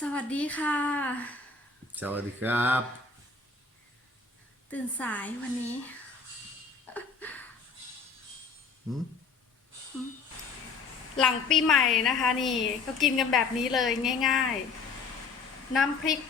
สวัสดีค่ะ สวัสดีครับ ตื่นสายวันนี้หลังปีใหม่นะคะนี่ก็กินกันแบบนี้เลยง่าย ๆ น้ำพริก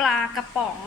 ปลากระป๋อง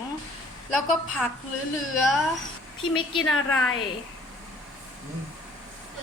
แล้วก็ผักเหลือๆพี่มิกกินอะไร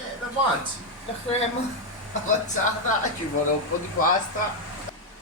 Eh, davanti, la crema avanzata, ci vuole un po' di pasta.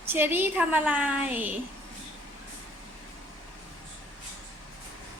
เชอรี่ทำอะไร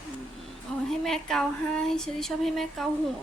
อืมโอ้ยให้แม่เกาให้เชอรี่ชอบให้แม่เกาหัว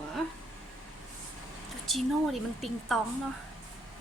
ดูจีโน่ดิมันติงตองเนาะ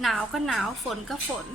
หนาวก็หนาวฝนก็ฝน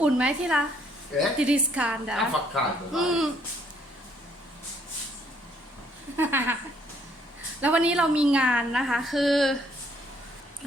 อุ่นไหมที่รัก Eh? ดิดิสคานดา Ah, fa caldo, อื dai. ม แล้ววันนี้เรามีงานนะคะ คือ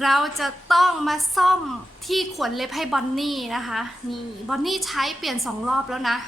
เราจะต้องมาซ่อมที่ขวนเล็บให้บอนนี่นะคะ นี่บอนนี่ใช้เปลี่ยนสองรอบแล้วนะ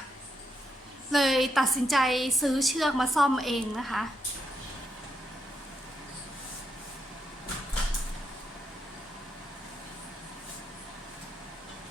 เลยตัดสินใจซื้อเชือกมาซ่อมเองนะคะ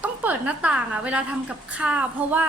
ต้องเปิดหน้าต่างอะเวลาทำกับข้าว เพราะว่า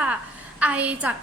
ไอจาก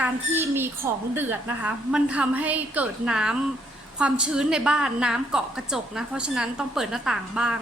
การที่มีของเดือดนะคะ มันทำให้เกิดน้ำ ความชื้นในบ้านน้ำเกาะกระจกนะ เพราะฉะนั้นต้องเปิดหน้าต่างบ้าง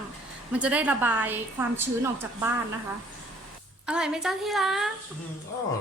มันจะได้ระบายความชื้นออกจากบ้านนะคะ อร่อยไหมจ้าที่รัก Oh.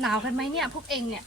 หนาวกันไหมเนี่ย พวกเองเนี่ย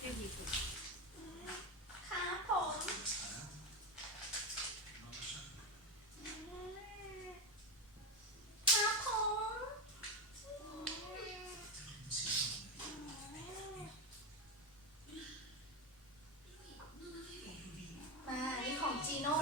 มานี่ของจีโน่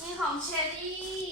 นี่ของเชอรี่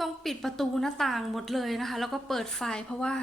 ต้อง ประตูหน้าต่างหมดเลยนะคะ แล้วก็เปิดไฟเพราะว่า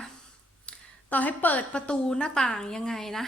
ต่อให้เปิดประตูหน้าต่างยังไงนะ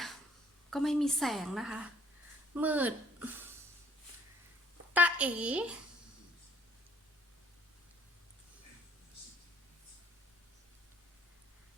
ก็ไม่มีแสงนะคะ มืดตาเอ๋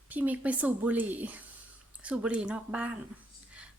พี่มิกไปสูบบุหรี่ สูบบุหรี่นอกบ้าน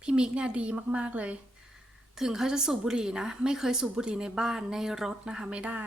พี่มิกเนี่ยดีมากๆเลย ถึงเขาจะสูบบุหรี่นะ ไม่เคยสูบบุหรี่ในบ้านในรถนะคะ ไม่ได้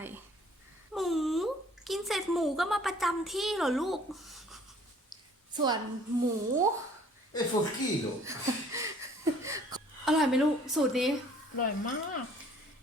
หมู กินเสร็จหมูก็มาประจำที่เหรอลูก ส่วนหมู E forchino. อร่อยไหมลูกสูตรนี้ อร่อยมาก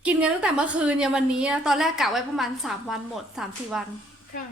กินกันตั้งแต่เมื่อคืนยันวันนี้นะตอนแรกกะไว้ประมาณ 3 วันหมด 3 4 วัน ค่ะ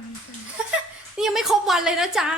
นี่ยังไม่ครบวันเลยนะจ๊ะ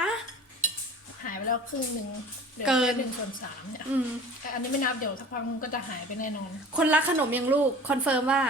หายไปแล้วครึ่งหนึ่งหลือเกินแค่หนึ่งส่วนสามเนี่ยอืม แต่อันนี้ไม่นับเดี๋ยวสักพักมันก็จะหายไปแน่นอน คนรักขนมยังลูก คอนเฟิร์มว่า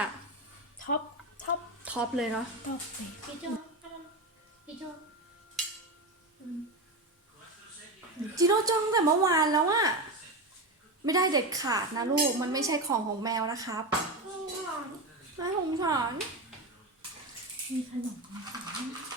ท็อป ท็อป ท็อปเลยเนาะท็อปเลยจิโน่จ้องแต่เมื่อวานแล้วอะไม่ได้เด็ดขาดนะลูก มันไม่ใช่ของของแมวนะครับน่าสงสาร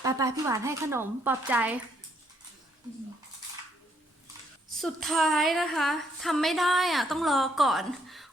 ไปไปๆพี่หวานให้ขนมปลอบใจ สุดท้ายนะคะทำไม่ได้อะต้องรอก่อน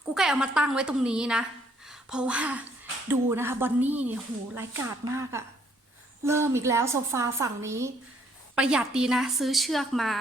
กูไก่เอามาตั้งไว้ตรงนี้นะ เพราะว่า ดูนะคะบอนนี่เนี่ยโหไร้ายกาดมากอะเริ่มอีกแล้วโซฟาฝั่งนี้ ประหยัดดีนะ ซื้อเชือกมา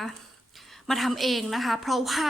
มาทำเองนะคะ เพราะว่า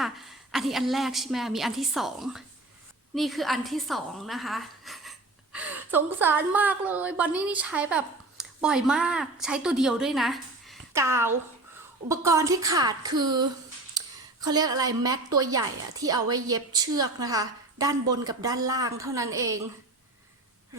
อันนี้อันแรกใช่ไหมมีอันที่สองนี่คืออันที่สองนะคะ สงสารมากเลยบอนนี่นี่ใช้แบบบ่อยมากใช้ตัวเดียวด้วยนะ กาวอุปกรณ์ที่ขาดคือเขาเรียกอะไรแม็กตัวใหญ่อะที่เอาไว้เย็บเชือกนะคะ ด้านบนกับด้านล่างเท่านั้นเอง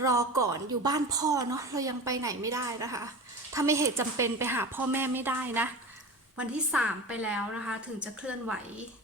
รอก่อนอยู่บ้านพ่อเนาะเรายังไปไหนไม่ได้นะคะ ถ้าไม่เหตุจำเป็นไปหาพ่อแม่ไม่ได้นะ วันที่สามไปแล้วนะคะ ถึงจะเคลื่อนไหว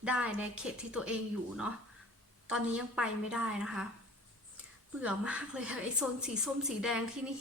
ได้ในเขตที่ตัวเองอยู่เนาะตอนนี้ยังไปไม่ได้นะคะเบื่อมากเลยไอโซนสีส้มสีแดงที่นี่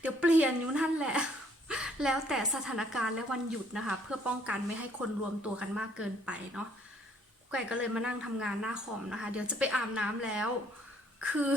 เดี๋ยวเปลี่ยนอยู่นั่นแหละ แล้วแต่สถานการณ์และวันหยุดนะคะ เพื่อป้องกันไม่ให้คนรวมตัวกันมากเกินไปเนาะไก่ก็เลยมานั่งทำงานหน้าคอมนะคะ เดี๋ยวจะไปอาบน้ำแล้ว คือ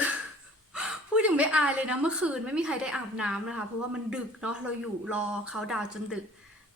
พูดยังไม่อายเลยนะเมื่อคืนไม่มีใครได้อาบน้ำนะคะ เพราะว่ามันดึกเนาะเราอยู่รอเขาดาวจนดึก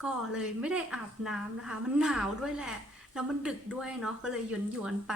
ก็เลยไม่ได้อาบน้ำนะคะ มันหนาวด้วยแหละ แล้วมันดึกด้วยเนาะก็เลยหยวนหยวนไป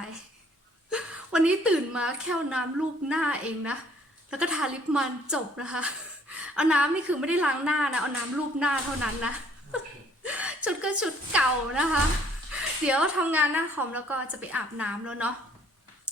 วันนี้ตื่นมาแค่น้ำลูบหน้าเองนะแล้วก็ทาลิปมันจบนะคะ เอาน้ำนี่คือไม่ได้ล้างหน้านะเอาน้ำลูบหน้าเท่านั้นนะชุดก็ชุดเก่านะคะ เดี๋ยวทำงานหน้าคอมแล้วก็จะไปอาบน้ำแล้วเนาะ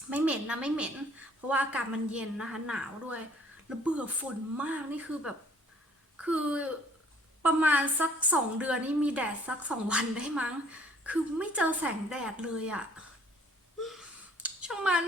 ไม่เหม็นนะไม่เหม็น ราะว่าอากาศมันเย็นนะคะ หนาวด้วย แล้วเบื่อฝนมากนี่คือแบบ คือประมาณสักสองเดือนนี่มีแดดสักสองวันได้มั้ง คือไม่เจอแสงแดดเลยอะช่างมัน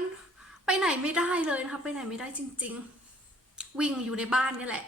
ไปไหนไม่ได้เลยนะคะ ไปไหนไม่ได้จริง ๆ วิ่งอยู่ในบ้านนี่แหละ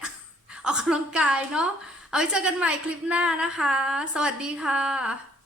ออกกำลังกายเนาะ เอาไว้เจอกันใหม่คลิปหน้านะคะ สวัสดีค่ะ